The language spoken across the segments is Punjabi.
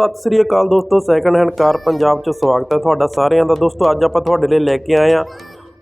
ਸਤਿ ਸ੍ਰੀ ਅਕਾਲ ਦੋਸਤੋ ਸੈਕੰਡ ਹੈਂਡ ਕਾਰ ਪੰਜਾਬ 'ਚ ਸਵਾਗਤ ਹੈ ਤੁਹਾਡਾ ਸਾਰਿਆਂ ਦਾ। ਦੋਸਤੋ, ਅੱਜ ਆਪਾਂ ਤੁਹਾਡੇ ਲਈ ਲੈ ਕੇ ਆਏ ਆ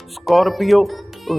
Scorpio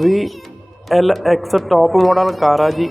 VLX top model car ਆ ਜੀ।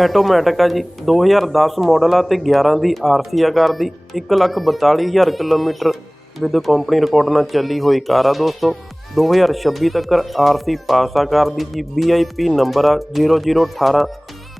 ਆਟੋਮੈਟਿਕ ਆ ਜੀ 2010 ਮਾਡਲ ਆ ਤੇ 11 ਦੀ ਆਰਸੀ ਆ ਕਾਰ ਦੀ। 142000 ਕਿਲੋਮੀਟਰ ਵਿਦ ਕੰਪਨੀ ਰਿਕਾਰਡ ਨਾਲ ਚੱਲੀ ਹੋਈ ਕਾਰ ਆ ਦੋਸਤੋ। 2026 ਤੱਕ ਆਰਸੀ ਪਾਸ ਆ ਕਾਰ ਦੀ ਜੀ। VIP ਨੰਬਰ ਆ 0018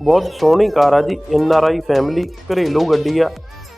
ਬਹੁਤ ਸੋਹਣੀ ਕਾਰ ਆ ਜੀ। ਆਈ ਫੈਮਿਲੀ ਘਰੇਲੂ ਗੱਡੀ ਆ।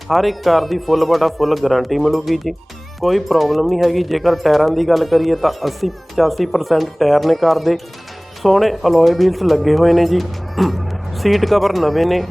ਹਰ ਇੱਕ ਕਾਰ ਦੀ ਫੁੱਲ ਬਟਾ ਫੁੱਲ ਗਾਰੰਟੀ ਮਿਲੂਗੀ ਜੀ। ਕੋਈ ਪ੍ਰੋਬਲਮ ਨਹੀਂ ਹੈਗੀ। ਜੇਕਰ ਟਾਇਰਾਂ ਦੀ ਗੱਲ ਕਰੀਏ ਤਾਂ 80 85% ਟਾਇਰ ਨੇ ਕਾਰ ਦੇ। ਸੋਹਣੇ ਅਲੋਏ ਵੀਲਸ ਲੱਗੇ ਹੋਏ ਨੇ ਜੀ। ਸੀਟ ਕਵਰ ਨਵੇਂ ਨੇ।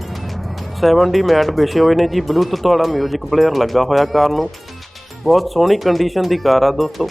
7D ਮੈਟ ਵਿਛੇ ਹੋਏ ਨੇ ਜੀ। ਬਲੂਟੁੱਥ ਵਾਲਾ 뮤직 ਪਲੇਅਰ ਲੱਗਾ ਹੋਇਆ ਕਾਰ ਨੂੰ। ਬਹੁਤ ਸੋਹਣੀ ਕੰਡੀਸ਼ਨ ਦੀ ਕਾਰ ਆ ਦੋਸਤੋ।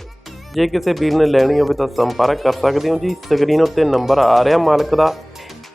ਜੇ ਕਿਸੇ ਵੀਰ ਨੇ ਲੈਣੀ ਹੋਵੇ ਤਾਂ ਸੰਪਰਕ ਕਰ ਸਕਦੇ ਹੋ ਜੀ। ਸਕਰੀਨ ਉੱਤੇ ਨੰਬਰ ਆ ਰਿਹਾ ਮਾਲਕ ਦਾ।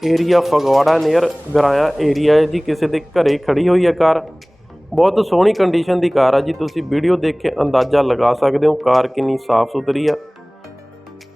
Area Phagwara near Goraya area ਹੈ ਜੀ। ਕਿਸੇ ਦੇ ਘਰੇ ਖੜੀ ਹੋਈ ਹੈ ਕਾਰ। ਬਹੁਤ ਸੋਹਣੀ ਕੰਡੀਸ਼ਨ ਦੀ ਕਾਰ ਆ ਜੀ। ਤੁਸੀਂ ਵੀਡੀਓ ਦੇਖ ਕੇ ਅੰਦਾਜ਼ਾ ਲਗਾ ਸਕਦੇ ਹੋ, ਕਾਰ ਕਿੰਨੀ ਸਾਫ਼ ਸੁਥਰੀ ਆ।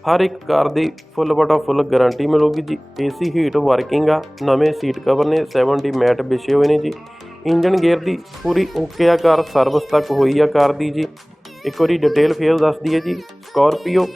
ਹਰ ਇੱਕ ਕਾਰ ਦੀ ਫੁੱਲ ਬਟਾ ਫੁੱਲ ਗਾਰੰਟੀ ਮਿਲੂਗੀ ਜੀ। ਏਸੀ ਹੀਟ ਵਰਕਿੰਗ ਆ, ਨਵੇਂ ਸੀਟ ਕਵਰ ਨੇ 7D ਮੈਟ ਵਿਛੇ ਹੋਏ ਨੇ ਜੀ। ਇੰਜਨ ਗੇਅਰ ਦੀ ਪੂਰੀ ਓਕੇ ਆ ਕਾਰ ਸਰਵਿਸ ਤੱਕ ਹੋਈ ਆ ਕਾਰ ਦੀ ਜੀ। ਇੱਕ ਵਾਰੀ ਡਿਟੇਲ ਫੇਰ ਦੱਸ ਦਈਏ ਜੀ। ਸਕਾਰਪੀਓ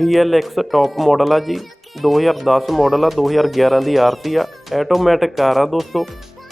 VLX ਟੌਪ ਮਾਡਲ ਆ ਜੀ। 2010 ਮਾਡਲ ਆ 2011 ਦੀ ਆਰਸੀ ਆ। ਆਟੋਮੈਟਿਕ ਕਾਰ ਆ ਦੋਸਤੋ।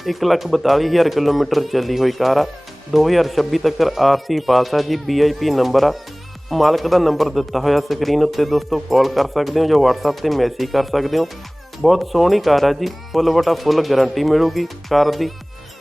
142000 ਕਿਲੋਮੀਟਰ ਚੱਲੀ ਹੋਈ ਕਾਰ ਆ। 2026 ਤੱਕ ਆਰਸੀ ਪਾਸ ਆ ਜੀ VIP ਨੰਬਰ ਆ। ਮਾਲਕ ਦਾ ਨੰਬਰ ਦਿੱਤਾ ਹੋਇਆ ਸਕਰੀਨ ਉੱਤੇ ਦੋਸਤੋ, ਕਾਲ ਕਰ ਸਕਦੇ ਹੋ ਜਾਂ WhatsApp ਤੇ ਮੈਸੇਜ ਕਰ ਸਕਦੇ ਹੋ। ਬਹੁਤ ਸੋਹਣੀ ਕਾਰ ਆ ਜੀ, ਫੁੱਲ ਵਟਾ ਫੁੱਲ ਗਾਰੰਟੀ ਮਿਲੂਗੀ ਕਾਰ ਦੀ।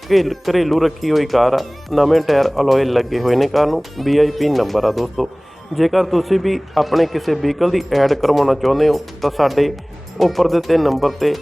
ਘਰੇਲ- ਘਰੇਲੂ ਰੱਖੀ ਹੋਈ ਕਾਰ ਆ, ਨਵੇਂ ਟਾਇਰ ਅਲੋਏ ਲੱਗੇ ਹੋਏ ਨੇ ਕਾਰ ਨੂੰ VIP ਨੰਬਰ ਆ ਦੋਸਤੋ। ਜੇਕਰ ਤੁਸੀਂ ਵੀ ਆਪਣੇ ਕਿਸੇ ਵਹੀਕਲ ਦੀ ਐਡ ਕਰਵਾਉਣਾ ਚਾਹੁੰਦੇ ਹੋ, ਤਾਂ ਸਾਡੇ ਉੱਪਰ ਦਿੱਤੇ ਨੰਬਰ ਤੇ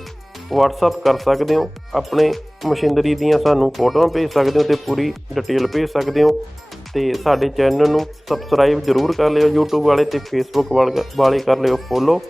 WhatsApp ਕਰ ਸਕਦੇ ਹੋ। ਆਪਣੇ ਮਸ਼ੀਨਰੀ ਦੀਆਂ ਸਾਨੂੰ ਫੋਟੋਆਂ ਭੇਜ ਸਕਦੇ ਹੋ ਤੇ ਪੂਰੀ ਡਿਟੇਲ ਭੇਜ ਸਕਦੇ ਹੋ। ਤੇ ਸਾਡੇ ਚੈਨਲ ਨੂੰ ਸਬਸਕ੍ਰਾਈਬ ਜਰੂਰ ਕਰ ਲਿਓ, YouTube ਵਾਲੇ ਤੇ Facebook ਵਾਲੇ ਕਰ ਲਿਓ ਫੋਲੋ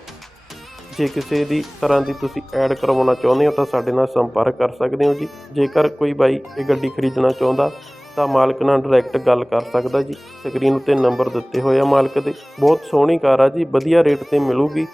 ਜੇ ਕਿਸੇ ਦੀ ਤਰ੍ਹਾਂ ਦੀ ਤੁਸੀਂ ਐਡ ਕਰਵਾਉਣਾ ਚਾਹੁੰਦੇ ਹੋ ਤਾਂ ਸਾਡੇ ਨਾਲ ਸੰਪਰਕ ਕਰ ਸਕਦੇ ਹੋ ਜੀ। ਜੇਕਰ ਕੋਈ ਬਾਈ ਇਹ ਗੱਡੀ ਖਰੀਦਣਾ ਚਾਹੁੰਦਾ ਤਾਂ ਮਾਲਕ ਨਾਲ ਡਾਇਰੈਕਟ ਗੱਲ ਕਰ ਸਕਦਾ ਜੀ। ਸਕਰੀਨ ਉੱਤੇ ਨੰਬਰ ਦਿੱਤੇ ਹੋਏ ਆ ਮਾਲਕ ਦੇ। ਬਹੁਤ ਸੋਹਣੀ ਕਾਰ ਆ ਜੀ, ਵਧੀਆ ਰੇਟ ਤੇ ਮਿਲੂਗੀ।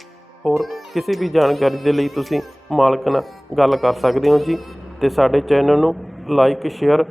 ਹੋਰ ਕਿਸੇ ਵੀ ਜਾਣਕਾਰੀ ਦੇ ਲਈ ਤੁਸੀਂ ਮਾਲਕ ਨਾਲ ਗੱਲ ਕਰ ਸਕਦੇ ਹੋ ਜੀ। ਤੇ ਸਾਡੇ ਚੈਨਲ ਨੂੰ ਲਾਈਕ ਸ਼ੇਅਰ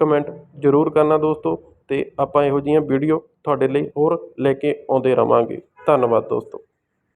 ਕਮੈਂਟ ਜ਼ਰੂਰ ਕਰਨਾ ਦੋਸਤੋ। ਤੇ ਆਪਾਂ ਇਹੋ ਜਿਹੀਆਂ ਵੀਡੀਓ ਤੁਹਾਡੇ ਲਈ ਹੋਰ ਲੈ ਕੇ ਆਉਂਦੇ ਰਵਾਂਗੇ। ਧੰਨਵਾਦ ਦੋਸਤੋ।